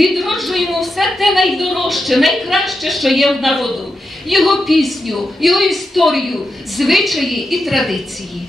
відроджуємо все те найдорожче, найкраще, що є в народу, його пісню, його історію, звичаї і традиції.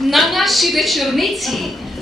На нашій вечорниці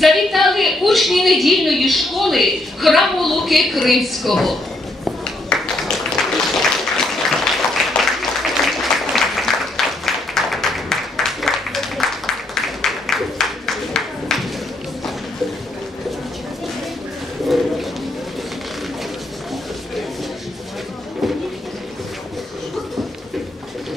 завітали учні недільної школи храму Луки Кримського.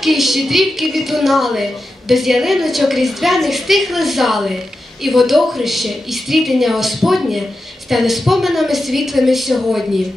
Колядки і щедрівки відлунали, без ялиночок різдвяних стихли зали, і водохреще, і стрітення Господнє стали споминами світлими сьогодні.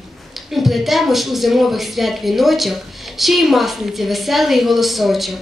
Плетемо ж у зимових свят віночок, ще й масниці веселий голосочок.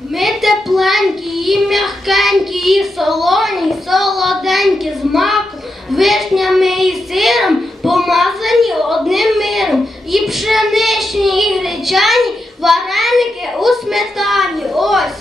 Ми тепленькі, і м'якенькі, і солоні, і солоденькі з маку, вишнями і сиром, помазані одним миром, і пшеничні, і гречані, вареники у сметані. Ось.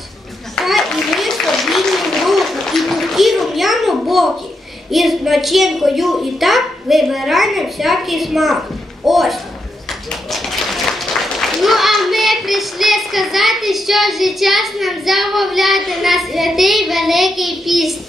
Та і ми собі в руку, і такі рум'яно боки, і з начинкою і так вибирай всякий смак. Ось. Ну, а ми прийшли сказати, що вже час нам замовляти на святий великий піст.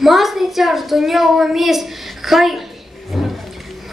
Масниця ж до нього міст, хай,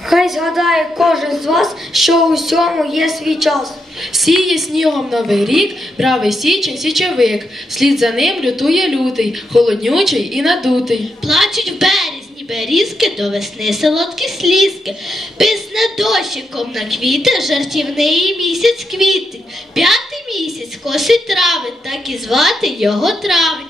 хай згадає кожен з вас, що у всьому є свій час. Сіє снігом новий рік, бравий січень січовик, слід за ним лютує лютий, холоднючий і надутий. Плачуть в березні берізки до весни солодкі слізки. Писне дощиком на квіти, жартівний місяць квіти. П'ятий місяць косить травень, так і звати його травень.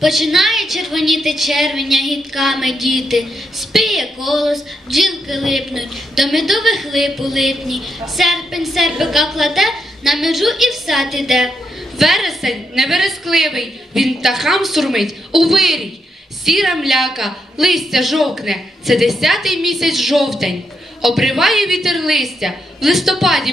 Починає червоніти червеня гідками діти, спиє колос, бджілки липнуть, до медових лип у липні, серпень серпика кладе, на межу і в сад іде. Вересень неверескливий, він птахам сурмить у вирій. Сіра мляка, листя жовкне, це десятий місяць жовтень. Обриває вітер листя, в листопаді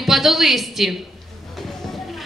падолисті.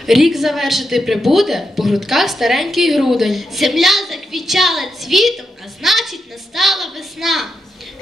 Рік завершити прибуде, по грудках старенький грудень. Земля заквічала цвітом, а значить настала весна.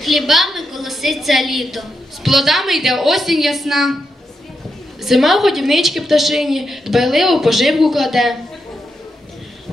Хлібами колоситься літо. З плодами йде осінь ясна. Зима в годівнички пташині, дбайливо поживку кладе.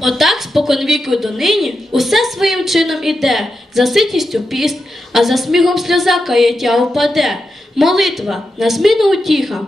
Отак споконвіку донині усе своїм чином іде, за ситістю піст, а за сміхом сльоза каяття впаде. Молитва на зміну утіхам,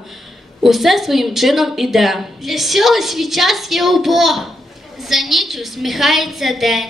усе своїм чином іде. Для всього свій час є у Бога. За ніч усміхається день.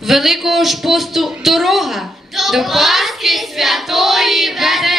Великого ж посту дорога До Пасхи святої веде.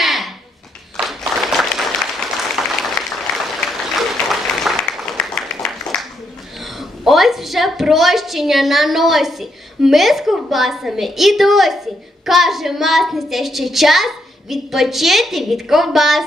Ось вже прощення на носі. Ми з ковбасами і досі. Каже масниця, що час відпочити від ковбас.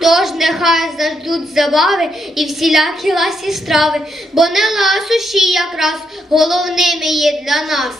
Тож нехай заждуть забави і всілякі ласі страви, бо не ласощі якраз головними є для нас.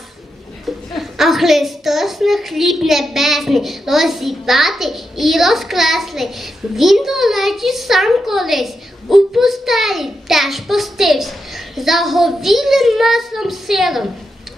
А Христос на хліб небесний розібати і розкресли. Він далечі сам колись у пустелі теж постився, заговілим маслом силом.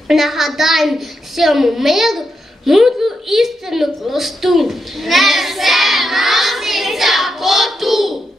Нагадаємо всьому миру мудру истинно кроз. Не се носи за поту.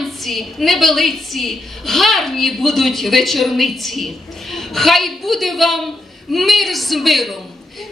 Танці, небелиці, гарні будуть вечорниці. Хай буде вам мир з миром,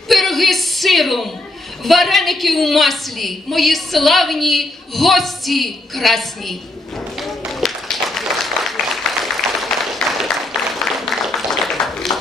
пироги з сиром, вареники у маслі, мої славні гості красні.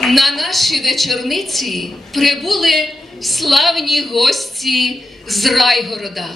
На наші вечорниці прибули славні гості з Райгорода.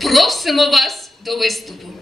Просимо вас до виступу.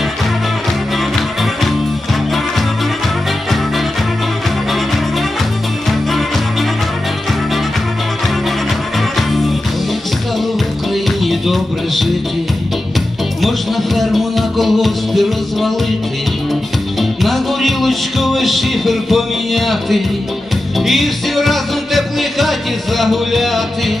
хаті загуляти,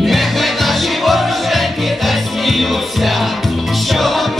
нехай наші вороженьки та сміються, що.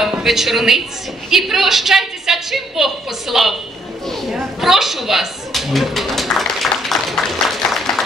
Ласкав вечорниць і пригощайтеся, чим Бог послав. Прошу вас.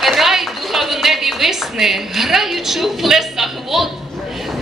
Рай дуга в небі висне, граючи в плесах вод.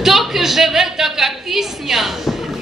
Доки живе така пісня,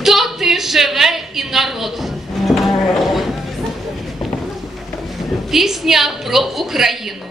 доти живе і народ. Пісня про Україну.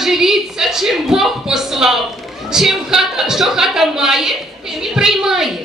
Всіх, поживіться, чим Бог послав. Чим хата, що хата має, тим і приймає.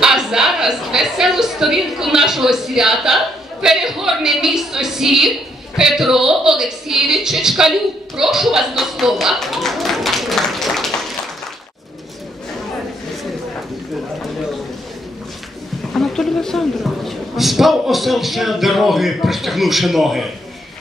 А зараз веселу сторінку нашого свята перегорне мій сусід Петро Олексійович Чичкалюк. Прошу вас до слова. Спав осел ще дороги, простягнувши ноги.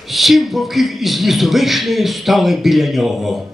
Сім вовків із лісу вийшли, стали біля нього.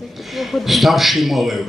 Старший мовив,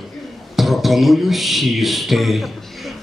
пропоную сісти.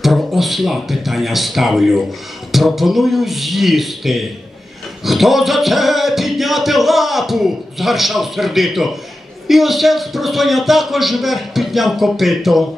Про осла питання ставлю, пропоную з'їсти. Хто за це підняти лапу? згаршав сердито. І осел з також вверх підняв копито.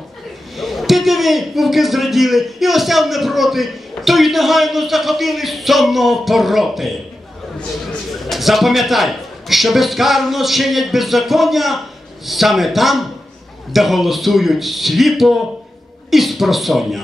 Ти диви, вовки зраділи, і осел не проти, то й негайно заходили з сонного пороти. Запам'ятай, що безкарно чинять беззаконня саме там, де голосують сліпо і з просоння.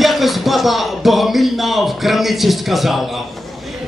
Якось баба Богомільна в крамниці сказала,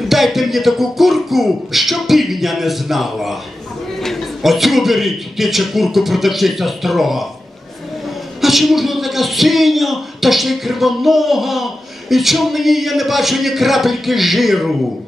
дайте мені таку курку, що півня не знала. Оцю беріть, ти чи курку продавчиця строга. А чому ж вона така синя, та ще й кривонога? І чому мені я не бачу ні крапельки жиру?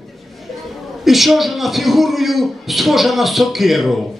І що ж вона фігурою схожа на сокиру?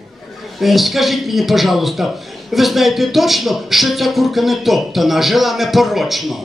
Е, Скажіть мені, пожалуйста, ви знаєте точно, що ця курка не топтана, жила непорочно?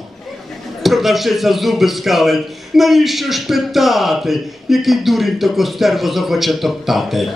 Продавщиця зуби скалить. Навіщо ж питати? Який дурень таку стерво захоче топтати?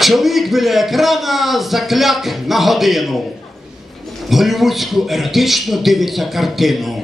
Чоловік біля екрана закляк на годину. Голівудську еротично дивиться картину.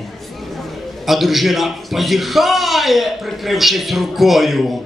А дружина позіхає, прикрившись рукою.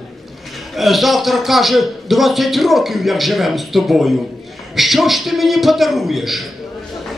Е, Завтра каже, 20 років як живем з тобою. Що ж ти мені подаруєш?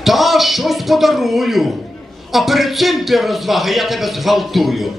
Та щось подарую. А перед цим ти розваги, я тебе зґвалтую.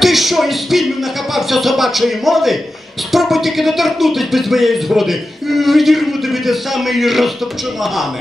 Ти що, із фільмів накопався собачої моди? Спробуй тільки доторкнутись без моєї згоди. Відірву тобі те саме і розтопчу ногами.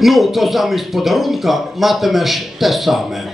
Ну, то замість подарунка матимеш те саме.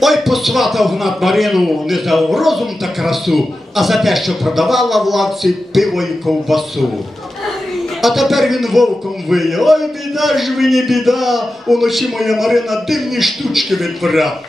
Ой, посватав Гнат Марину не за розум та красу, а за те, що продавала в лавці пиво і ковбасу. А тепер він вовком виє. Ой, біда ж мені біда. Уночі моя Марина дивні штучки відбира.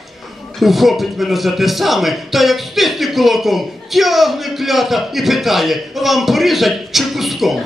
Ухопить мене за те саме, та як стисне кулаком, тягне клята і питає, вам порізать чи куском?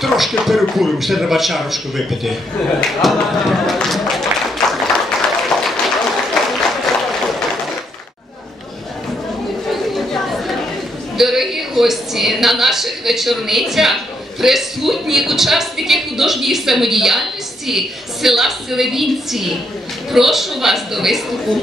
Трошки перекурив, ще треба чарочку випити. Дорогі гості, на наших вечорницях присутні учасники художньої самодіяльності села Селевінці. Прошу вас до виступу.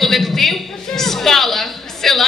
колектив Спалах села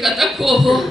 Ротика такого.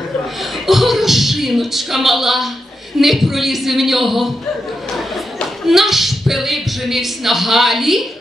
Горошиночка мала не пролізе в нього. Наш Пилип женився на Галі,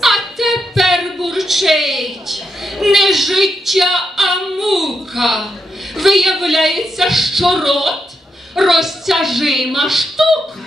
а тепер бурчить. Не життя, а мука. Виявляється, що рот розтяжима штука.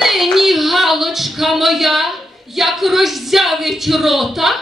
Нині галочка моя, як роззявить рота,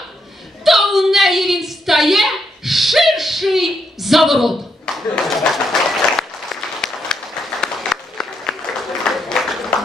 то в неї він стає ширший за ворота.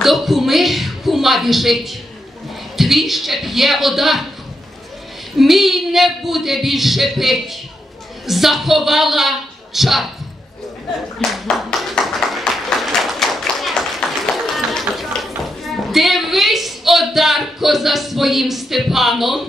До куми кума біжить, твій ще п'є одарку. Мій не буде більше пить, заховала чарку. Дивись, одарко, за своїм Степаном,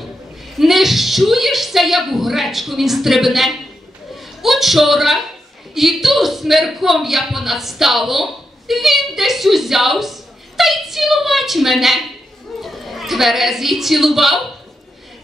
не щуєшся, як у гречку він стрибне. Учора йду смерком я понад ставом, він десь узявсь та й цілувать мене. Тверезий цілував,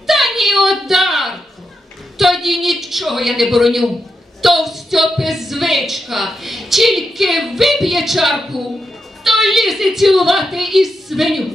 та ні одарку. Тоді нічого я не бороню. То в Стьопи звичка, тільки вип'є чарку, то лізе цілувати і свиню.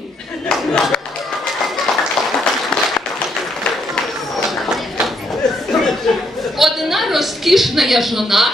Одна розкішна жона,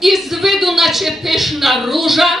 із виду, наче пишна ружа,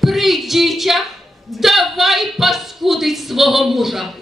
при дітях давай паскудить свого мужа.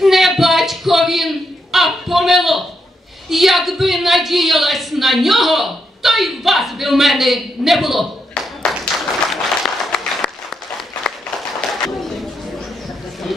Не батько він, а помило. Якби надіялась на нього, то й вас би в мене не було.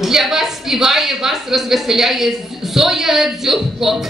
Для вас співає, вас розвеселяє Зоя Дзюбко.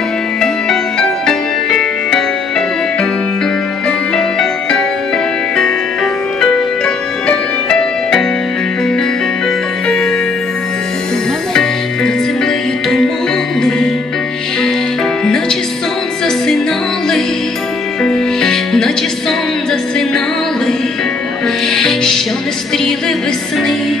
не стріли весни,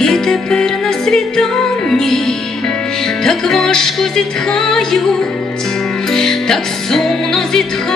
і тепер на світанні так важко зітхають, так сумно зітхають.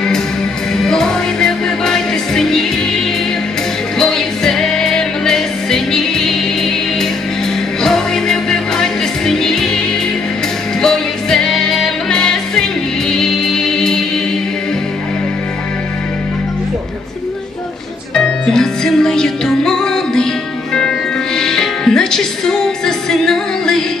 сном засинали,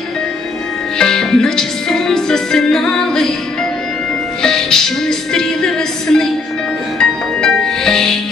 наче сном засинали, що не стріли весни,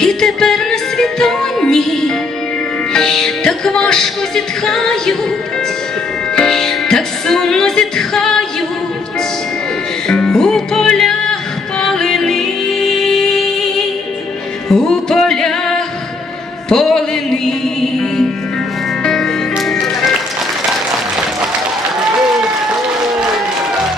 і тепер на світанні так важко зітхають, так сумно зітхають у полях полини, у полях полини.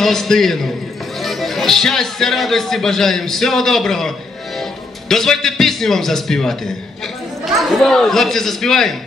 Гостину. Щастя, радості бажаємо, всього доброго. Дозвольте пісню вам заспівати. Хлопці, заспіваємо?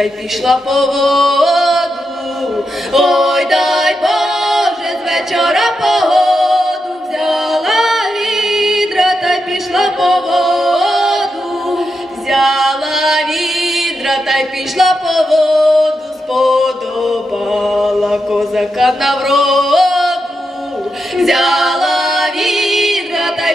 та й пішла по воду, ой дай Боже, з вечора погоду взяла відра. Та й пішла по воду, взяла відра та й пішла по воду, сподобала козака на вроду, взяла відра та й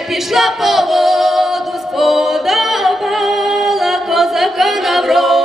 пішла по воду, сподобала козака на вроду.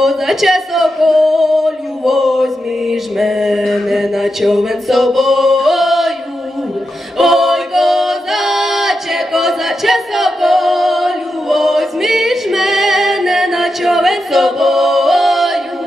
козаче соколю, возьміш мене на човен собою, ой, козаче, козаче соколю, возьміш мене на човен собою,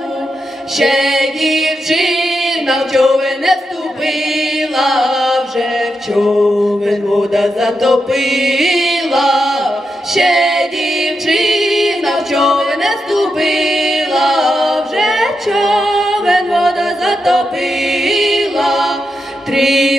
ще дівчина в човен не вступила, вже в човен вода затопила. ще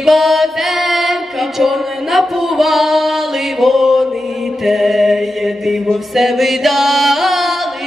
три базенка човен напували, вони теє диво все видали,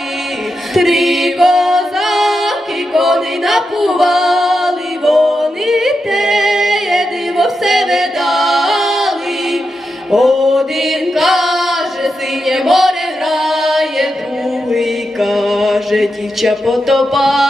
три козаки коней напували, вони теє диво все видали. Один каже, синє море грає, другий каже, дівча потопає,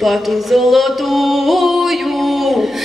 чи золотую.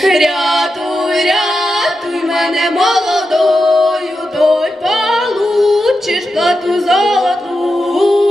Рятуй, рятуй мене молодою, той получиш плату золотую.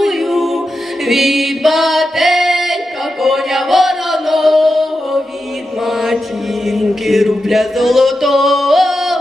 Від батенька коня вороного, від матінки рубля золотого,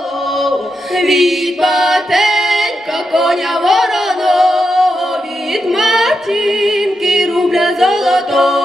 від батенька коня вороного, від матінки рубля золотого.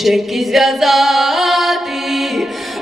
Рученьки зв'язати.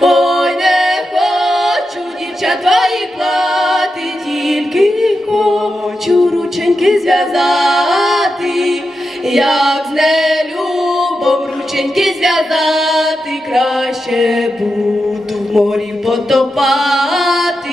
Ой, не хочу, дівча твої плати, тільки хочу рученьки зв'язати. Як з нелюбом рученьки зв'язати, краще буду в морі потопати.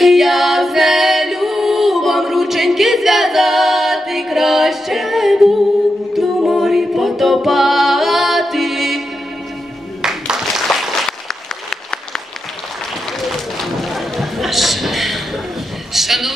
Я з нелюбом рученьки зв'язати, краще буду в морі потопати.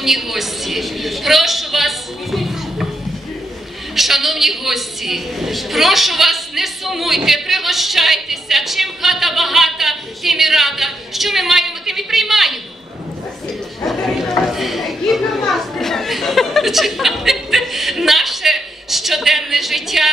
Шановні гості, прошу вас, шановні гості, прошу вас, не сумуйте, пригощайтеся. Чим хата багата, тим і рада. Що ми маємо, тим і приймаємо. Щоденне життя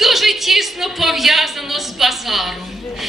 дуже тісно пов'язано з базаром.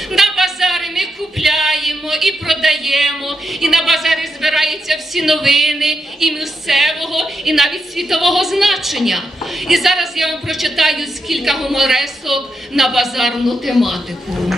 На базари ми купляємо і продаємо, і на базарі збираються всі новини і місцевого, і навіть світового значення. І зараз я вам прочитаю кілька гуморесок на базарну тематику.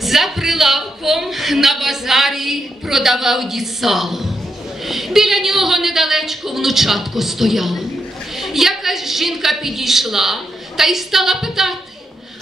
За прилавком на базарі продавав дід сало. Біля нього недалечко внучатко стояло. Якась жінка підійшла та й стала питати,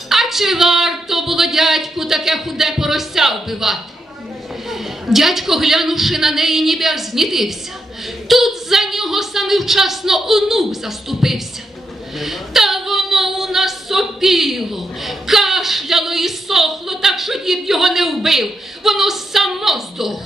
а чи варто було дядьку таке худе порося вбивати? Дядько, глянувши на неї, ніби аж знітився. Тут за нього саме вчасно онук заступився. Та воно у нас сопіло, кашляло і сохло, так що дід його не вбив, воно само здохло.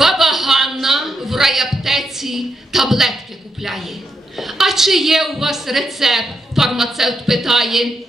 Баба Ганна в райаптеці таблетки купляє. А чи є у вас рецепт? Фармацевт питає.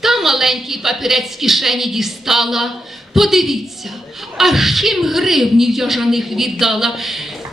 Та маленький папірець з кишені дістала. Подивіться, аж чим гривнів я жаних віддала.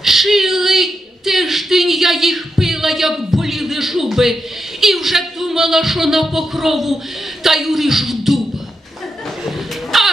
Шилий тиждень я їх пила, як боліли жуби, і вже думала, що на покрову та й уріжу дуба.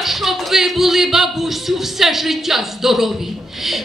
Щоб ви були, бабусю, все життя здорові.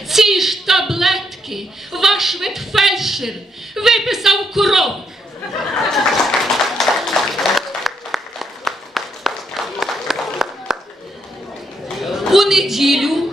Ці ж таблетки ваш ветфельдшер виписав корові. У неділю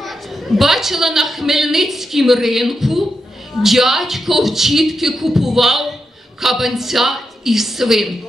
бачила на Хмельницькому ринку дядько в тітки купував кабанця і свинку.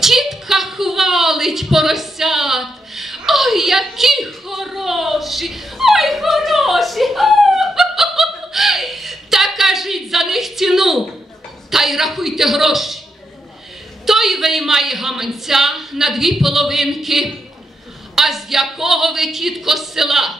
Тітка хвалить поросят. Ой, які хороші! Ой, хороші! Та кажіть за них ціну та й рахуйте гроші. Той виймає гаманця на дві половинки. А з якого ви тітко з села?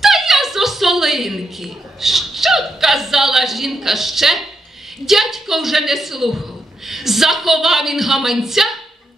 Та я з осолинки. Що казала жінка ще? Дядько вже не слухав. Заховав він гаманця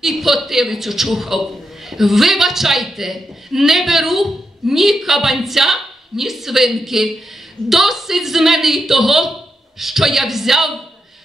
і потилицю чухав. Вибачайте, не беру ні кабанця ні свинки. Досить з мене й того, що я взяв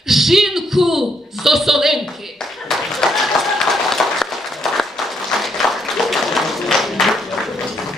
жінку з осолинки.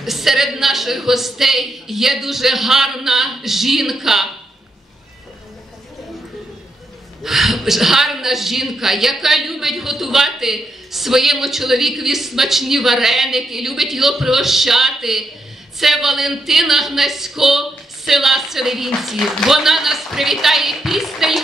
Серед наших гостей є дуже гарна жінка. Гарна жінка, яка любить готувати своєму чоловікові смачні вареники, любить його пригощати. Це Валентина Гнасько з села Селевінці. Вона нас привітає піснею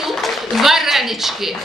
Варенички.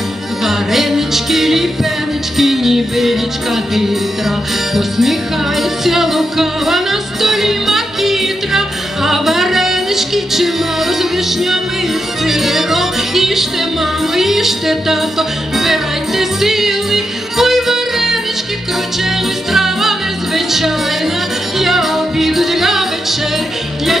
Варенички, ліпенички, ніби річка хитра, посміхається лукава на столі макітра, а варенички чимало з вишнями і сиром. Їжте, мамо, їжте, тато, збирайте сили, ой, варенички, кручені, страва незвичайна, для обіду, для вечер, для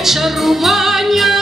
чарування.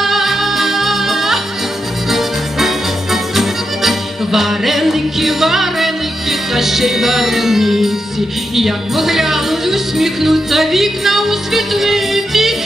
Вареники, вареники, та ще й варениці, як поглянуть, усміхнуться вікна у світлиці,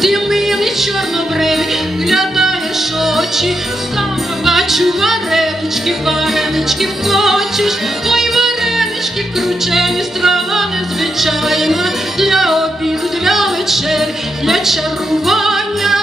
ти милий чорнобривий, глядаєш очі, саме бачу варенички, варенички хочеш, ой, варенички, кручені, страва незвичайна, для обіду, для вечер, для чарування.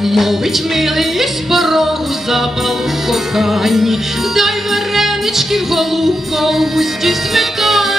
Мовить милий із порогу запалу в коханні, дай варенички голубко у густій сметані,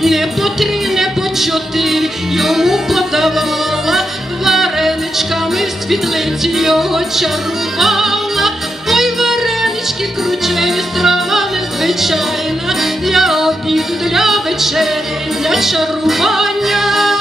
не по три, не по чотири. Йому подавала, вареничками в світлиці його чарувала, ой, варенички кручені, страва незвичайна, для обіду, для вечері, для чарування.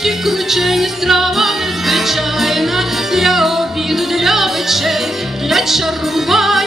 Варенички кручені, страва незвичайна, для обіду, для вечер, для чарування.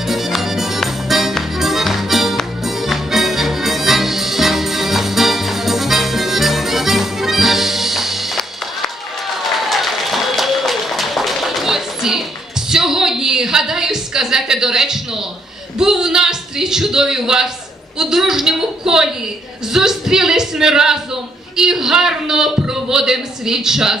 У вас у дружньому колі. Зустрілись ми разом і гарно проводимо свій час.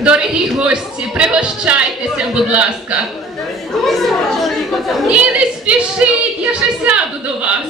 Дорогі гості, пригощайтеся, будь ласка. Ні, не спішіть, я ще сяду до вас.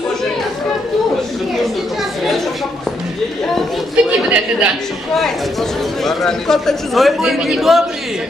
Тоді будете далі. Добрі!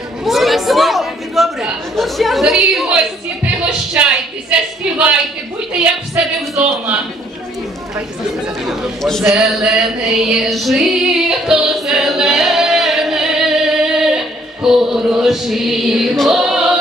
Добрі! Гості, пригощайтеся, співайте, будьте як в себе вдома. Зелене є жито, зелене, хороші гості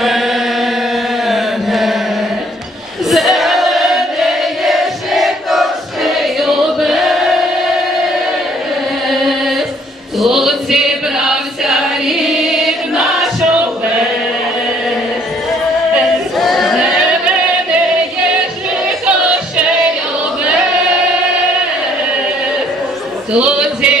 doze.